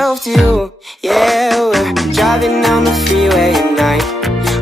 myself to you. Yeah, we're driving down the freeway at night.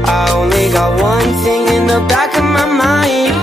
I only got one thing in the back of my mind.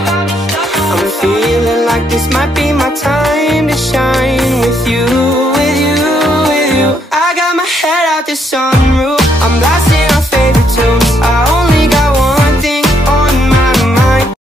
I'm feeling like this might be my time.